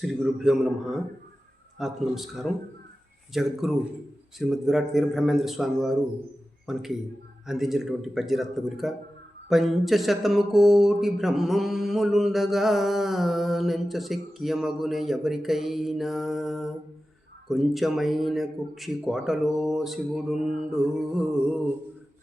శ్రీ గురుభ్యో నమ. ఆత్మ నమస్కారం జగద్గురు శ్రీమద్ విరాట్ వీరబ్రహ్మేంద్ర స్వామి వారు మనకి అందించినటువంటి పద్యరత్న గురిక. పంచశతము కోటి బ్రహ్మములుండగా నెంచ శక్యమగున ఎవరికైనా. కొంచెమైన కుక్షి కోటలో శివుడుండు.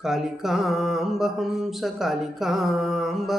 కాళికాంబ హంస కాళికాంబ.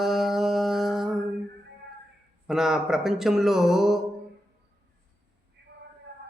మన ప్రపంచంలో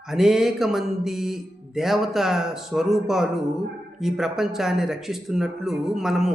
అనేక మంది దేవత స్వరూపాలు ఈ ప్రపంచాన్ని రక్షిస్తున్నట్లు మనము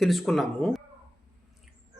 తెలుసుకున్నాము.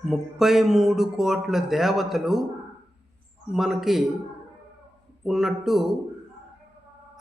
ముప్పై మూడు కోట్ల దేవతలు మనకి ఉన్నట్టు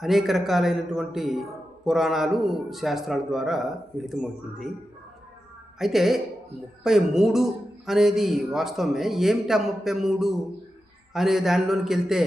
అనేక రకాలైనటువంటి పురాణాలు శాస్త్రాల ద్వారా విహితమవుతుంది. అయితే ముప్పై మూడు అనేది వాస్తవమే. ఏమిటా ముప్పై మూడు అనే దానిలోనికి వెళ్తే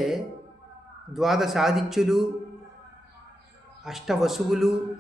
ద్వాదశాదిత్యులు అష్టవసువులు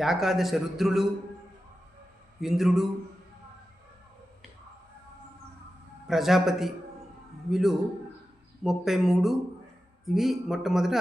ఏకాదశ రుద్రులు ఇంద్రుడు ప్రజాపతి వీళ్ళు ముప్పై మూడు ఇవి మొట్టమొదట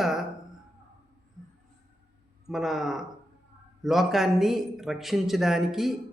మన లోకాన్ని రక్షించడానికి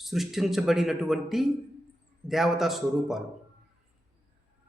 సృష్టించబడినటువంటి దేవతా స్వరూపాలు.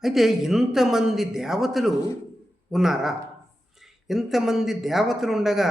అయితే ఇంతమంది దేవతలు ఉన్నారా? ఇంతమంది దేవతలు ఉండగా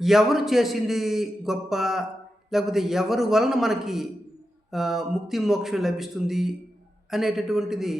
ఎవరు చేసింది గొప్ప? లేకపోతే ఎవరు వలన మనకి ముక్తి మోక్షం లభిస్తుంది అనేటటువంటిది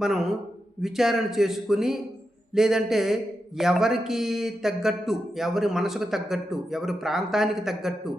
మనం విచారణ చేసుకుని లేదంటే ఎవరికి తగ్గట్టు ఎవరి మనసుకు తగ్గట్టు ఎవరి ప్రాంతానికి తగ్గట్టు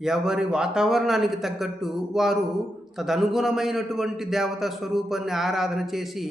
ఎవరి వాతావరణానికి తగ్గట్టు వారు తదనుగుణమైనటువంటి దేవతా స్వరూపాన్ని ఆరాధన చేసి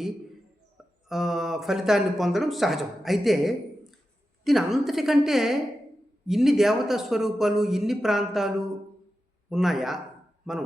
ఫలితాన్ని పొందడం సహజం. అయితే దీని అంతటికంటే ఇన్ని దేవతా స్వరూపాలు ఇన్ని ప్రాంతాలు ఉన్నాయా? మనం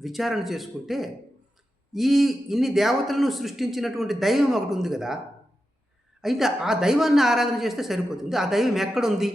విచారణ చేసుకుంటే ఈ ఇన్ని దేవతలను సృష్టించినటువంటి దైవం ఒకటి ఉంది కదా. అయితే ఆ దైవాన్ని ఆరాధన చేస్తే సరిపోతుంది. ఆ దైవం ఎక్కడుంది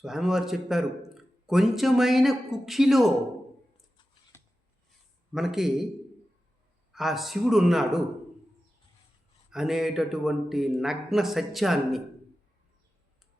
స్వామివారు చెప్పారు కొంచెమైన కుక్షిలో మనకి ఆ శివుడు ఉన్నాడు అనేటటువంటి నగ్న సత్యాన్ని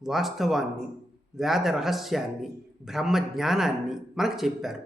వాస్తవాన్ని వేద రహస్యాన్ని బ్రహ్మ జ్ఞానాన్ని మనకు చెప్పారు.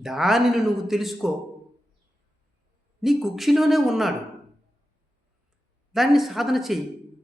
దానిని నువ్వు తెలుసుకో. నీ కుక్షిలోనే ఉన్నాడు. దాన్ని సాధన చెయ్యి.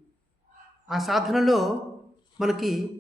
ఆ సాధనలో మనకి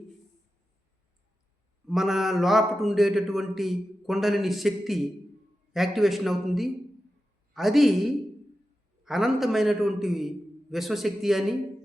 మన లోపట ఉండేటటువంటి కుండలిని శక్తి యాక్టివేషన్ అవుతుంది. అది అనంతమైనటువంటి విశ్వశక్తి అని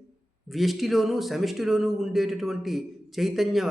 వ్యష్టిలోనూ సమిష్టిలోనూ ఉండేటటువంటి చైతన్య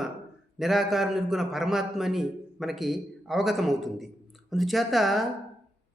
నిరాకార నిర్గుణ పరమాత్మ అని మనకి అవగతమవుతుంది. అందుచేత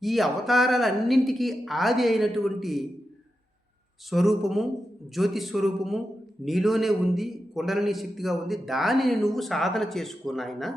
ఈ అవతారాలన్నింటికీ ఆది అయినటువంటి స్వరూపము జ్యోతి స్వరూపము నీలోనే ఉంది కుండలని శక్తిగా ఉంది. దానిని నువ్వు సాధన చేసుకున్నాయన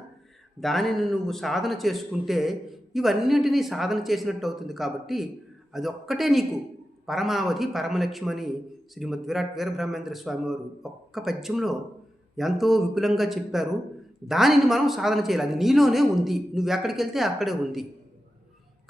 దానిని నువ్వు సాధన చేసుకుంటే ఇవన్నింటినీ సాధన చేసినట్టు అవుతుంది కాబట్టి అదొక్కటే నీకు. పరమావధి పరమలక్ష్మని శ్రీమద్ విరాట్ వీరబ్రహ్మేంద్ర స్వామి వారు ఒక్క పద్యంలో ఎంతో విపులంగా చెప్పారు. దానిని మనం సాధన చేయాలి. అది నీలోనే ఉంది. నువ్వు ఎక్కడికి వెళ్తే అక్కడే ఉంది.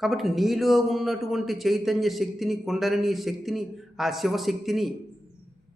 కాబట్టి నీలో ఉన్నటువంటి చైతన్య శక్తిని కుండలిని శక్తిని ఆ శివశక్తిని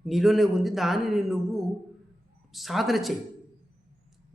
నీలోనే ఉంది దానిని నువ్వు సాధన చెయ్యి.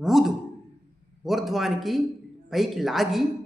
ఊదు. ఊర్ధ్వానికి పైకి లాగి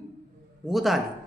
ఊదాలి.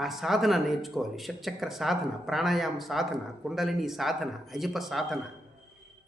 ఆ సాధన నేర్చుకోవాలి. షట్చక్ర సాధన ప్రాణాయామ సాధన కుండలిని సాధన అజప సాధన.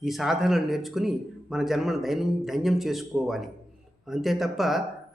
ఈ సాధనలు నేర్చుకుని మన జన్మను ధైర్యం ధన్యం చేసుకోవాలి. అంతే తప్ప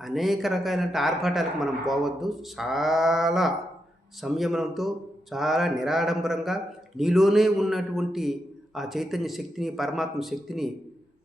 అనేక రకాలైన ఆర్భాటాలకు మనం పోవద్దు. చాలా సంయమనంతో చాలా నిరాడంబరంగా నీలోనే ఉన్నటువంటి ఆ చైతన్య శక్తిని పరమాత్మ శక్తిని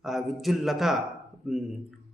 ఆ విద్యుల్లత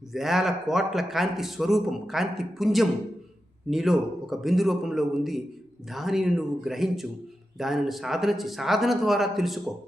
వేల కోట్ల కాంతి స్వరూపం కాంతి పుంజం నీలో ఒక బిందు రూపంలో ఉంది. దానిని నువ్వు గ్రహించు. దానిని సాధన సాధన ద్వారా తెలుసుకో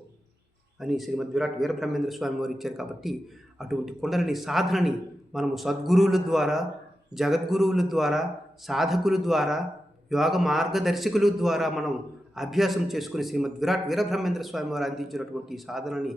అని శ్రీమద్ విరాట్ వీరబ్రహ్మేంద్ర స్వామి వారు ఇచ్చారు కాబట్టి అటువంటి కుండలని సాధనని మనము సద్గురువుల ద్వారా జగద్గురువుల ద్వారా సాధకుల ద్వారా యోగ మార్గదర్శకుల ద్వారా మనం అభ్యాసం చేసుకుని శ్రీమద్ విరాట్ వీరబ్రహ్మేంద్ర స్వామి వారు అందించినటువంటి సాధనని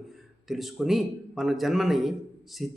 తెలుసుకుని మన జన్మని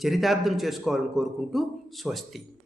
చరితార్థం చేసుకోవాలని కోరుకుంటూ స్వస్తి.